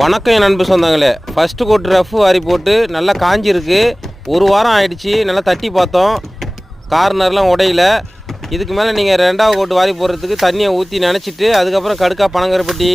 வணக்கம் என் நண்பு சொந்தங்களே. ஃபஸ்ட்டு கோட்டு ரஃப் வாரி போட்டு நல்லா காஞ்சிருக்கு. ஒரு வாரம் ஆயிடுச்சு நல்லா தட்டி பார்த்தோம். கார்னர்லாம் உடையில. இதுக்கு மேலே நீங்கள் ரெண்டாவது கோட்டு வாரி போடுறதுக்கு தண்ணியை ஊற்றி நினச்சிட்டு அதுக்கப்புறம் கடுக்கா பனங்கரப்பட்டி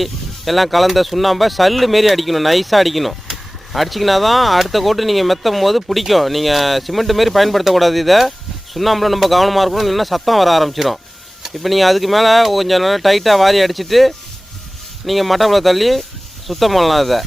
எல்லாம் கலந்த சுண்ணாம்பை சல்லு மாரி அடிக்கணும் நைஸாக அடிக்கணும். அடிச்சிங்கன்னா தான் அடுத்த கோட்டு நீங்கள் மெத்தும் போது பிடிக்கும். நீங்கள் சிமெண்ட் மாரி பயன்படுத்தக்கூடாது இதை. சுண்ணாம்பில் ரொம்ப கவனமாக இருக்கணும் இல்லைன்னா சத்தம் வர ஆரம்பிச்சிடும் இப்போ நீங்கள் அதுக்கு மேலே கொஞ்சம் நல்லா டைட்டாக வாரி அடிச்சிட்டு நீங்கள் மட்டப்பில் தள்ளி சுத்தம் பண்ணலாம் அதை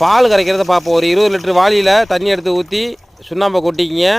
பால் கரைக்கிறத பார்ப்போம். ஒரு இருபது லிட்டர் வாளியில் தண்ணி எடுத்து ஊற்றி சுண்ணாம்பை கொட்டிக்கிங்க.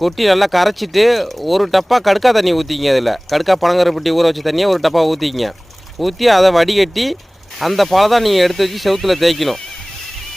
கொட்டி நல்லா கரைச்சிட்டு ஒரு டப்பா கடுக்கா தண்ணி ஊற்றிக்கிங்க அதில் கடுக்கா பனங்கருப்பட்டி ஊற வச்ச தண்ணியை ஒரு டப்பா ஊற்றிக்கிங்க ஊற்றி அதை வடிகட்டி அந்த பாலை தான் நீங்கள் எடுத்து வச்சு செவுத்தில் தேய்க்கணும்.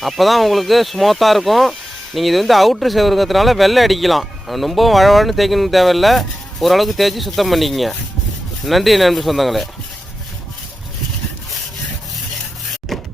அப்போ தான் உங்களுக்கு ஸ்மூத்தாக இருக்கும். நீங்கள் இது வந்து அவுட்ரு செவருங்கிறதுனால வெள்ளை அடிக்கலாம். ரொம்பவும் வழவழன்னு தேய்க்கணும் தேவையில்லை. ஓரளவுக்கு தேய்ச்சி சுத்தம் பண்ணிக்கங்க. நன்றி நன்றி சொந்தங்களே.